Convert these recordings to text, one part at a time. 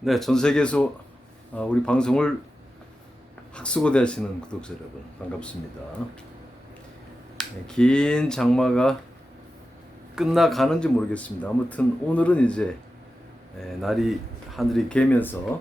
네, 전 세계에서 아, 우리 방송을 학수고대 하시는 구독자 여러분 반갑습니다. 네, 긴 장마가 끝나가는지 모르겠습니다. 아무튼 오늘은 이제 예, 날이 하늘이 개면서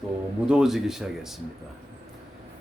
또 무더워지기 시작했습니다.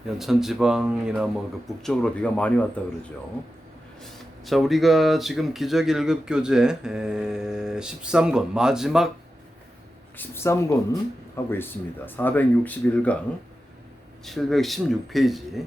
연천 지방이나 뭐 그 북쪽으로 비가 많이 왔다 그러죠. 자, 우리가 지금 기저귀 1급 교재 13권 마지막 13권 하고 있습니다. 461강 716페이지.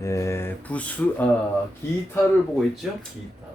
에, 부수 아 기타를 보고 있죠? 기타.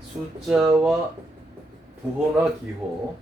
숫자와 부호나 기호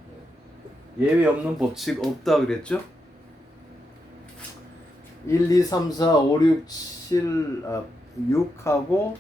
예외 없는 법칙 없다 그랬죠? 1, 2, 3, 4, 5, 6, 7, 아, 6하고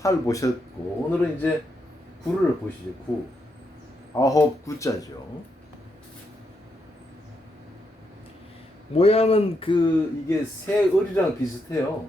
8 보셨고 오늘은 이제 9를 보시죠. 9. 아홉 구자죠. 모양은 그 이게 새 을이랑 비슷해요.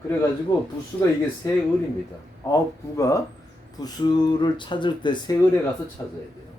그래가지고 부수가 이게 새 을입니다. 아홉 구가 부수를 찾을 때 새 을에 가서 찾아야 돼요.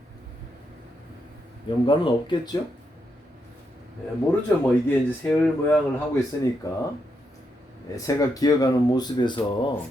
연관은 없겠죠? 예, 모르죠. 뭐 이게 이제 새을 모양을 하고 있으니까 예, 새가 기어가는 모습에서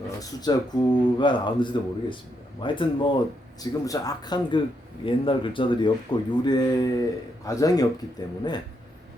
어, 숫자 9가 나오는지도 모르겠습니다. 뭐 하여튼 뭐 지금 정확한 그 옛날 글자들이 없고 유래 과정이 없기 때문에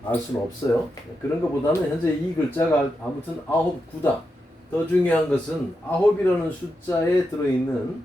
알 수는 없어요. 네, 그런 것보다는 현재 이 글자가 아무튼 아홉 구다. 더 중요한 것은 아홉이라는 숫자에 들어있는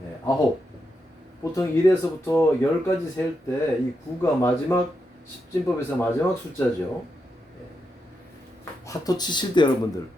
네, 아홉. 보통 1에서부터 10까지 셀 때 이 9가 마지막 십진법에서 마지막 숫자죠. 예. 화토 치실 때 여러분들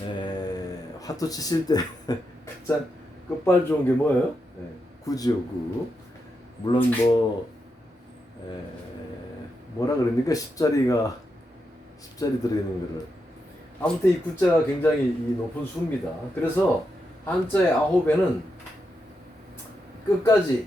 에, 화토 치실 때 가장 끝발 좋은 게 뭐예요? 예, 구지요 구. 물론 뭐 에, 뭐라 그럽니까? 십자리가 십자리 들어있는 거를 아무튼 이 구자가 굉장히 이 높은 수입니다. 그래서 한자의 아홉에는 끝까지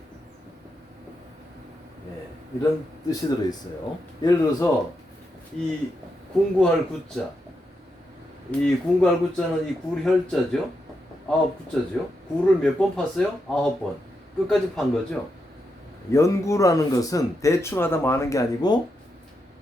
예, 이런 뜻이 들어 있어요. 예를 들어서 이 궁구할 구자, 이 궁구할 구자는 이 구혈자죠. 아홉 구자죠. 구를 몇 번 팠어요? 아홉 번. 끝까지 판 거죠. 연구라는 것은 대충 하다 마는 게 아니고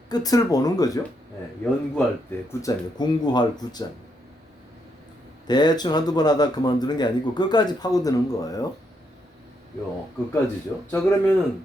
끝을 보는 거죠. 예, 연구할 때 구자입니다. 궁구할 구자입니다. 대충 한두 번 하다 그만두는 게 아니고 끝까지 파고드는 거예요. 요 끝까지죠. 자 그러면은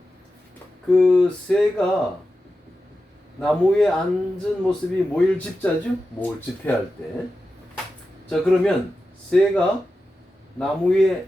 그 새가 나무에 앉은 모습이 모일 집자죠. 뭐 집회할 때. 자 그러면 새가 나무 위에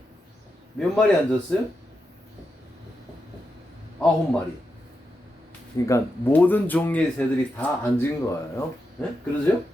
몇 마리 앉았어요? 아홉 마리. 그러니까 모든 종류의 새들이 다 앉은 거예요. 네? 그러죠?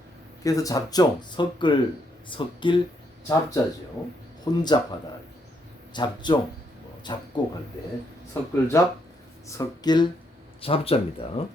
그래서 잡종, 섞을, 섞일 잡자죠. 혼잡하다. 잡종, 뭐 잡곡 할때 섞을 잡, 섞일 잡자입니다.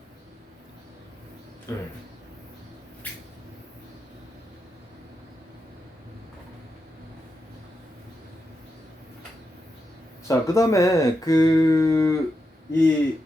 자, 그 다음에 그, 이,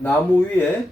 나무 위에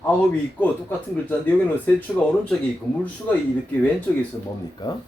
아홉이 있고 똑같은 글자인데 여기는 세추가 오른쪽에 있고 물수가 이렇게 왼쪽에 있으면 뭡니까?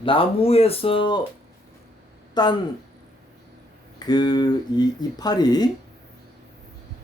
나무에서 딴 그 이 이파리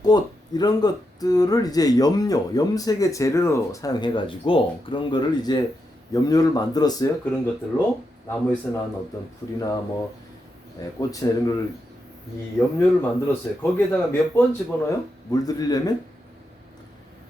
꽃 이런 것들을 이제 염료 염색의 재료로 사용해 가지고 그런 거를 이제 염료를 만들었어요 그런 것들로 나무에서 나온 어떤 풀이나 뭐 에, 꽃이나 이런 걸 이 염료를 만들었어요 거기에다가 몇 번 집어넣어요 물들이려면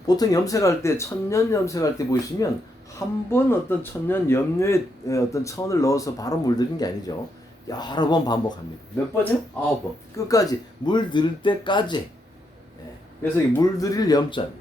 보통 염색할 때 천년 염색할 때 보시면 한 번 어떤 천년 염료에 에, 어떤 천을 넣어서 바로 물들이는 게 아니죠. 여러 번 반복합니다. 몇 번이요? 아홉 번. 끝까지 물들 때까지. 예. 그래서 이 물들일 염자입니다.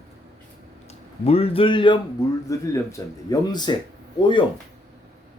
물들염, 물들일 염자입니다. 염색, 오염,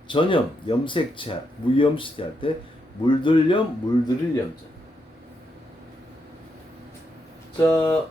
전염, 염색체, 무염시대 할 때 물들염, 물들일 염자. 자,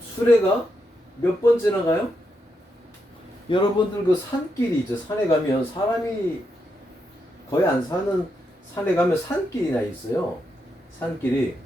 수레가 몇 번 지나가요? 여러분들 그 산길이 있죠. 산에 가면 사람이 거의 안 사는 산에 가면 산길이 나 있어요. 산길이.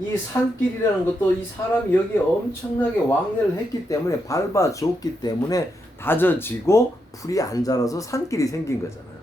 이 산길이라는 것도 이 사람이 여기에 엄청나게 왕래를 했기 때문에 밟아줬기 때문에 다져지고 풀이 안 자라서 산길이 생긴 거잖아요.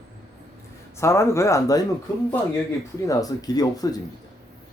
사람이 거기 안 다니면 금방 여기 풀이 나서 길이 없어집니다.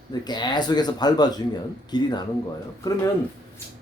근데 계속해서 밟아주면 길이 나는 거예요. 그러면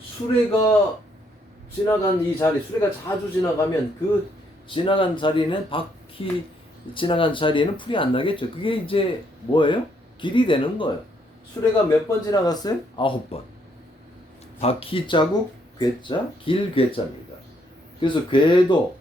수레가 지나간 이 자리, 수레가 자주 지나가면 그 지나간 자리는 바퀴 지나간 자리에는 풀이 안 나겠죠. 그게 이제 뭐예요? 길이 되는 거예요. 수레가 몇 번 지나갔어요? 아홉 번. 바퀴 자국 괴자, 길 괴자입니다. 그래서 궤도,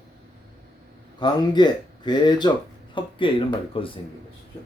관계, 궤적, 협궤 이런 말이 거기서 생긴 것이죠.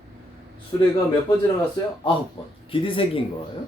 수레가 몇 번 지나갔어요? 아홉 번. 길이 생긴 거예요.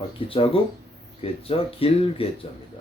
바퀴 자국, 괴자, 길 괴자입니다.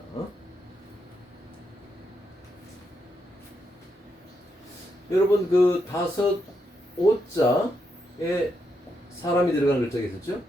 여러분 그 다섯 오자에 사람이 들어간 글자가 있었죠?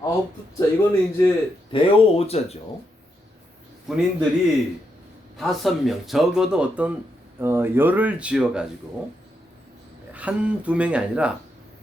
아홉 부자 이거는 이제 대오 오자죠. 군인들이 다섯 명 적어도 어떤 어, 열을 지어 가지고 한 두 명이 아니라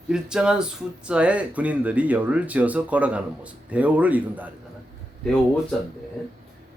일정한 숫자의 군인들이 열을 지어서 걸어가는 모습 대오를 이룬다 그러잖아. 대오 오자인데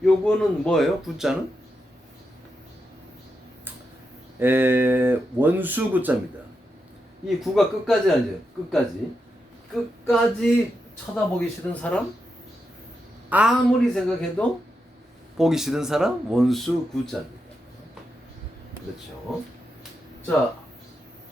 요거는 뭐예요? 부자는 에, 원수 구자입니다. 이 구가 끝까지 알죠? 끝까지. 끝까지 쳐다보기 싫은 사람? 아무리 생각해도 보기 싫은 사람? 원수 구자입니다. 그렇죠. 자,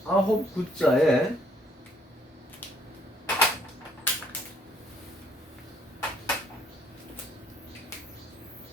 아홉 구자에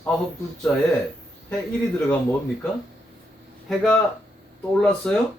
아홉 구자에 해 1이 들어가면 뭡니까? 해가 떠올랐어요?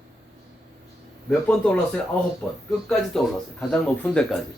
몇 번 떠올랐어요? 아홉 번. 끝까지 떠올랐어요. 가장 높은 데까지.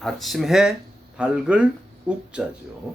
아침 해 밝을 욱자죠.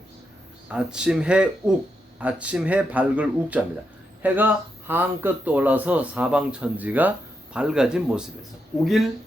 아침 해 욱. 아침 해 밝을 욱자입니다. 해가 한껏 떠올라서 사방천지가 밝아진 모습에서 우길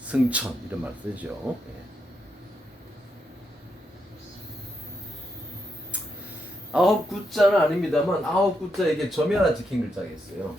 승천 이런 말 쓰죠. 예. 아홉 구자는 아닙니다만 아홉 구자 이게 점이 하나 찍힌 글자가 있어요.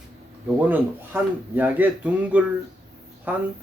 요거는 환약의 둥글 환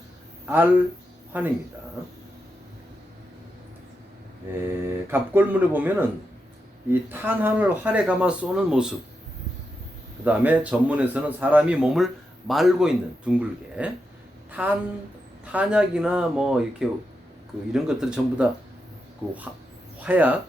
알 환입니다. 에, 갑골문에 보면은 이 탄환을 활에 감아 쏘는 모습. 그 다음에 전문에서는 사람이 몸을 말고 있는 둥글게 탄 탄약이나 뭐 이렇게 그 이런 것들이 전부 다 그 화약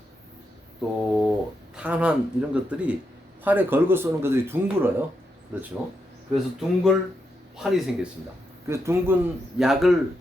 또 탄환 이런 것들이 활에 걸고 쏘는 것들이 둥글어요. 그렇죠. 그래서 둥글 환이 생겼습니다. 그 둥근 약을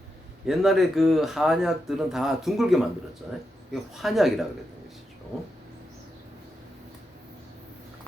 옛날에 그 한약들은 다 둥글게 만들었잖아요. 이게 환약이라 그랬던 것이죠.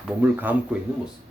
몸을 감고 있는 모습.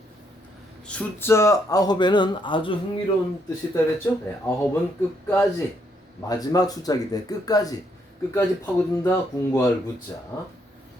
숫자 아홉에는 아주 흥미로운 뜻이 있다 그랬죠? 네, 아홉은 끝까지 마지막 숫자이기 때문에 끝까지 끝까지 파고든다 궁고할 구자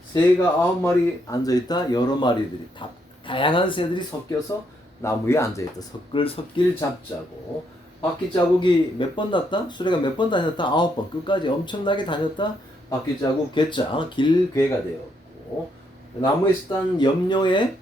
새가 아홉 마리 앉아있다 여러 마리들이 다, 다양한 새들이 섞여서 나무에 앉아있다 섞을 섞길 잡자고 바퀴 자국이 몇 번 났다? 수레가 몇 번 다녔다? 아홉 번 끝까지 엄청나게 다녔다 바퀴 자국 괴자 길괴가 되었고 나무에 있었던 염료에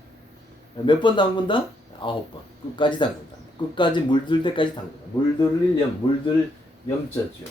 몇 번 담근다? 아홉 번. 끝까지 담근다. 끝까지 물들 때까지 담근다. 물들릴 염 물들 염자죠.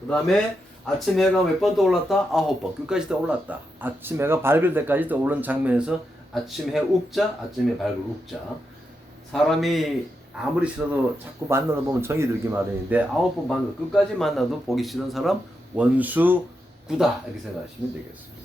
그 다음에 아침 해가 몇 번 떠올랐다? 아홉 번. 끝까지 떠올랐다. 아침 해가 밝을 때까지 떠오른 장면에서 아침 해 욱자 아침 해 밝을 욱자. 사람이 아무리 싫어도 자꾸 만나다 보면 정이 들기 마련인데 아홉 번 만나도 끝까지 만나도 보기 싫은 사람 원수 구다 이렇게 생각하시면 되겠습니다.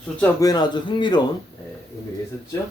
숫자 9에는 아주 흥미로운 예, 의미가 있었죠.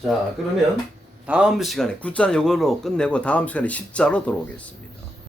자 그러면 다음 시간에 구자는 이걸로 끝내고 다음 시간에 십자로 돌아오겠습니다.